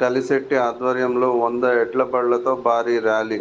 కలిశెట్టి ఆధ్వర్యంలో వంద ఎడ్ల బళ్ళతో భారీ ర్యాలీ.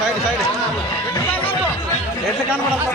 సైడ్ సైడ్ ఎట్లా కనబడాలి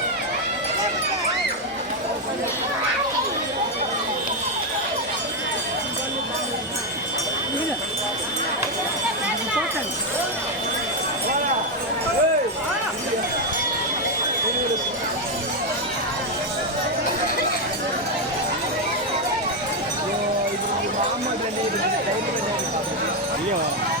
లోకేష్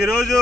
ఈరోజు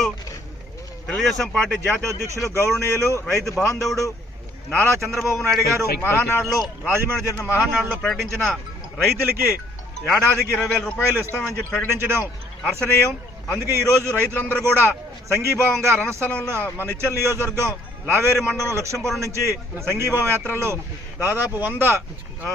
తెలుగుదేశం పార్టీ జాతీయ అధ్యక్షులు గౌరవనీయులు రైతు బాంధవుడు నారా చంద్రబాబు నాయుడు గారు మహానాడులో రాజమండ్రి జరిగిన మహానాడులో ప్రకటించిన రైతులకి ఏడాదికి ఇరవై వేల రూపాయలు ఇస్తామని చెప్పి ప్రకటించడం హర్షణీయం. అందుకే ఈరోజు రైతులందరూ కూడా సంఘీభావంగా రణస్థలంలో మన ఇచ్చల నియోజకవర్గం లావేరి మండలం లక్ష్మీపురం నుంచి సంఘీభావం యాత్రలో దాదాపు వంద ఆ,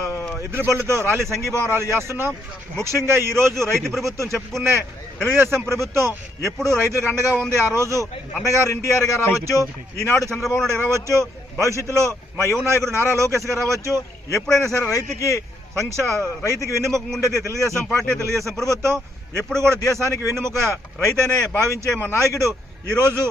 బళ్ళతో ర్యాలీ సంఘీభావం ర్యాలీ చేస్తున్నాం. ముఖ్యంగా ఈరోజు రైతు ప్రభుత్వం చెప్పుకునే తెలుగుదేశం ప్రభుత్వం ఎప్పుడు రైతులకు అండగా ఉంది. ఆ రోజు అన్నగారు ఎన్టీఆర్ గారు రావచ్చు ఈనాడు చంద్రబాబు నాయుడు రావచ్చు భవిష్యత్తులో మా యువ నాయకుడు నారా లోకేష్ గారు రావచ్చు. ఎప్పుడైనా సరే రైతుకి సంక్ష రైతుకి వెన్నుముక ఉండేది తెలుగుదేశం పార్టీ తెలుగుదేశం ప్రభుత్వం. ఎప్పుడు కూడా దేశానికి వెన్నుముక రైతనే భావించే మా నాయకుడు. ఈరోజు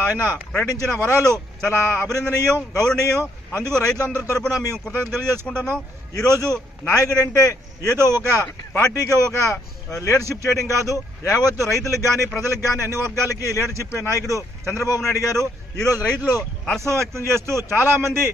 ఆయన ప్రకటించిన వరాలు చాలా అభినందనీయం గౌరవనీయం. అందుకు రైతులందరి తరపున మేము కృతజ్ఞత తెలియజేసుకుంటున్నాం. ఈరోజు నాయకుడు అంటే ఏదో ఒక పార్టీకి ఒక లీడర్షిప్ చేయడం కాదు. యావత్తు రైతులకు కానీ ప్రజలకు కానీ అన్ని వర్గాలకి లీడర్షిప్ నాయకుడు చంద్రబాబు నాయుడు గారు. ఈరోజు రైతులు హర్షం వ్యక్తం చేస్తూ చాలామంది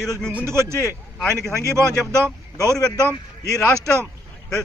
ఈరోజు మేము ముందుకొచ్చి ఆయనకి సంఘీభావం చెప్దాం. గౌరవిద్దాం. ఈ రాష్ట్రం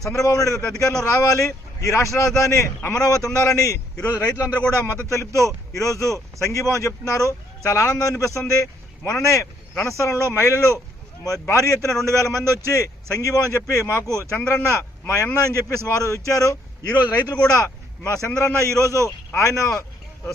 చంద్రబాబు నాయుడు అధికారంలో రావాలి. ఈ రాష్ట్ర రాజధాని అమరావతి ఉండాలని ఈరోజు రైతులందరూ కూడా మద్దతు తెలుపుతూ ఈరోజు సంఘీభావం చెప్తున్నారు. చాలా ఆనందం అనిపిస్తుంది. మొన్ననే రణస్థలంలో మహిళలు భారీ ఎత్తున రెండు వేల మంది వచ్చి సంఘీభావం చెప్పి మాకు చంద్రన్న మా అన్న అని చెప్పేసి వారు ఇచ్చారు. ఈరోజు రైతులు కూడా మా చంద్రన్న ఈరోజు ఆయన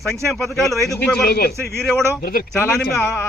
సంక్షేమ పథకాలు రైతుకు ఉపయోగపడుతుందని చెప్పి వీరు ఇవ్వడం చాలా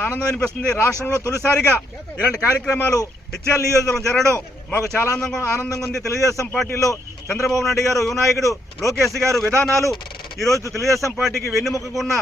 ఆనందం- అనిపిస్తుంది. రాష్ట్రంలో తొలిసారిగా ఇలాంటి కార్యక్రమాలు హెచ్ఎల్ నియోజకవర్గం జరగడం మాకు చాలా ఆనందంగా ఆనందంగా ఉంది. తెలుగుదేశం పార్టీలో చంద్రబాబు నాయుడు గారు యువనాయకుడు లోకేష్ గారు విధానాలు ఈ రోజు తెలుగుదేశం పార్టీకి వెన్నెముకగా ఉన్న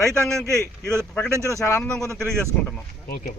రైతాంగానికి ఈ రోజు ప్రకటించడం చాలా ఆనందంగా ఉందని తెలియజేసుకుంటున్నాం. ఓకే